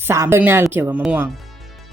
3เรื่องน่าเกี่ยวกับมะม่วง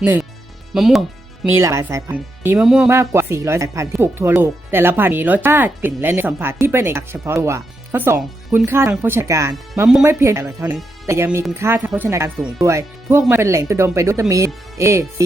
1. มะม่วงมีหลากหลายสายพันธุ์ มีมะม่วงมากกว่า 400 สายพันธุ์ที่ปลูกทั่วโลก แต่ละพันธุ์มีรสชาติกลิ่นและเนื้อสัมผัสที่เป็นเอกลักษณ์เฉพาะตัว ข้อ 2. คุณค่าทางโภชนาการ มะม่วงไม่เพียงแต่อร่อยเท่านั้น แต่ยังมีคุณค่าทางโภชนาการสูงด้วย พวกมันเป็นแหล่งอุดมไปด้วยวิตามิน A C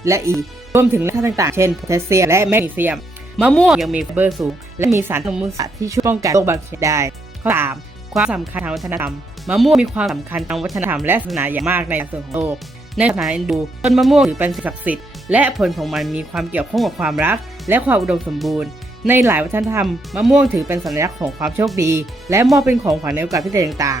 และ E รวมถึงแร่ธาตุต่างๆ เช่นโพแทสเซียมและแมกนีเซียม มะม่วงยังมีไฟเบอร์สูง และมีสารสมมุติสตร์ที่ช่วยป้องกันโรคบางชนิดได้ ข้อ 3. ความสำคัญทางวัฒนธรรมมะม่วงมีความสำคัญทางวัฒนธรรมและศาสนาอย่างมากในส่วนของโลก ในศาสนาฮินดูต้นมะม่วงถือเป็นสิ่งศักดิ์สิทธิ์และผลของมันมีความเกี่ยวข้องกับความรัก และความอุดมสมบูรณ์ ในหลายวัฒนธรรมมะม่วงถือเป็นสัญลักษณ์ของความโชคดี และมอบเป็นของขวัญในโอกาสพิเศษต่าง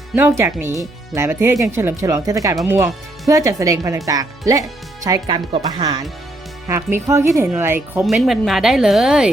ๆ นอกจากนี้หลายประเทศยังเฉลิมฉลองเทศกาลมะม่วง เพื่อจัดแสดงพันธุ์ต่างๆ และใช้การประกอบอาหาร หากมีข้อคิดเห็นอะไรคอมเมนต์มันมาได้เลย